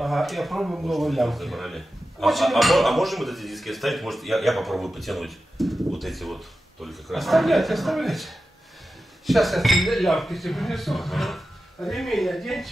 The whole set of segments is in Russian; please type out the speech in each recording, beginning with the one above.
Ага, я пробую новую лямку. А, а- а а можем вот эти диски оставить? Может, я, я попробую потянуть вот эти вот только красные. Оставляйте, оставляйте. Сейчас я лямки тебе принесу. Ремень оденьте.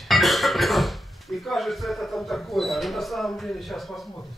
И кажется, это там такое. Но на самом деле сейчас посмотрите.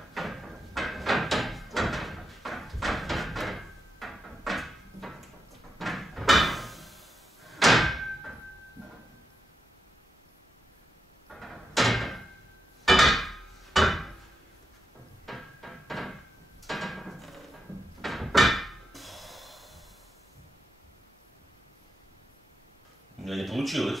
Меня не получилось.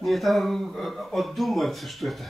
Не, там э, вот думается, что это.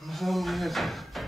На самом деле это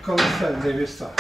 колоссальные веса.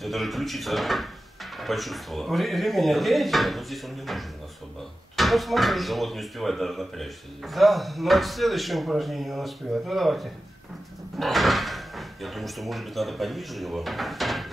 Я даже ключица почувствовала. Ре- Ремень оденьте. Ну здесь он не нужен особо. Ну смотрите. Живот не успевает даже напрячься здесь. Да, но к следующему упражнению он успевает. Ну давайте. Я думаю, что может быть надо пониже его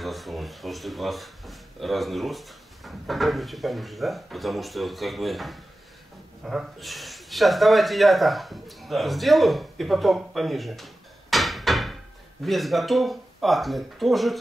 засунуть, потому что у нас разный рост, Попробуйте пониже, да? потому что как бы... Ага. Сейчас давайте я это Да, сделаю и потом пониже. Вес готов, атлет тоже.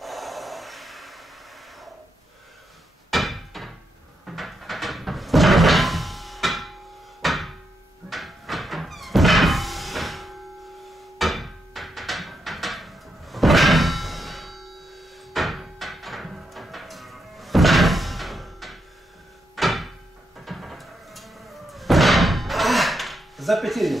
Запятилил.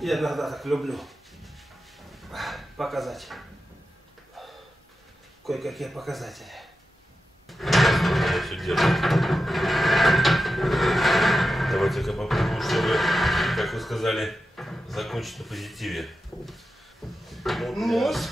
Я иногда так люблю показать. Кое-какие показатели. Давайте-ка попробуем, чтобы, как вы сказали, закончить на позитиве. Для- Нос.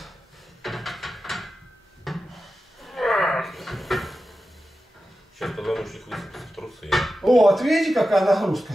Сейчас позвоночник высыпется в трусы. О, вот видите, какая нагрузка?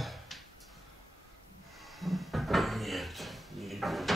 Нет, не будет.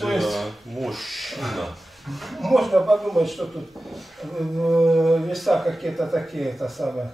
То да, есть- мужчина. Можно подумать, что тут э, веса какие-то такие, это самое.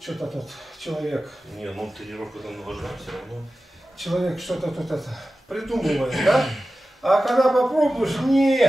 Что-то тут человек, Не, ну тренировка там важна все равно. человек что-то тут это придумывает, да? А когда попробуешь, не,